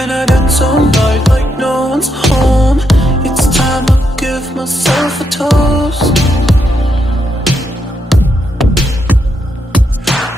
And I dance all night like no one's home. It's time to give myself a toast.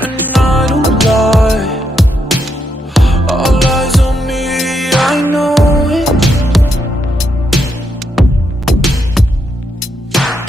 And I don't lie. All eyes on me, I know it.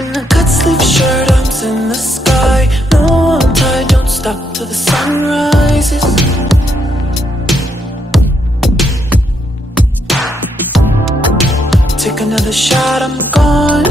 In a cut sleeve shirt, arms in the sky. No, I'm tired, don't stop till the sun another shot, I'm gone.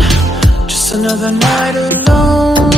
Just another night alone.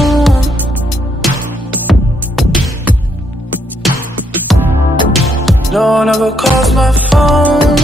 No one ever calls my phone.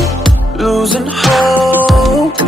Losing hope.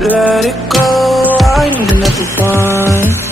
Let it go. I need another one.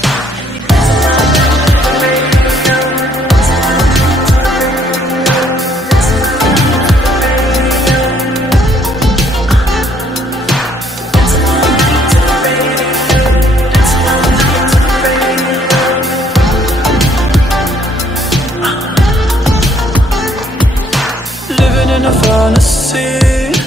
Fantasy.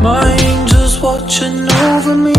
My angels watching over me.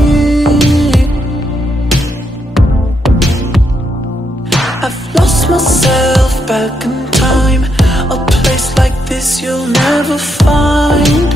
I've lost myself back in time. A place like this you'll never find.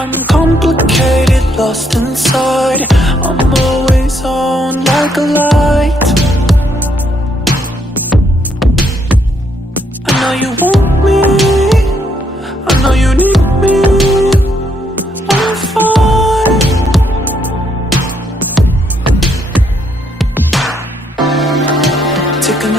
I'm complicated, lost inside. I'm always on like a light.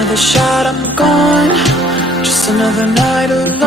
Another shot, I'm gone. Just another night alone.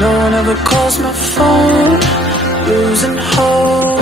No one ever calls my phone. Losing hope.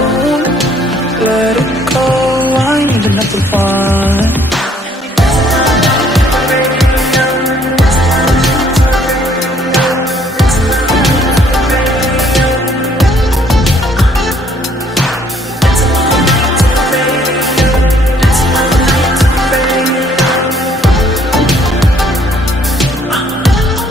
Let it go. I need another one.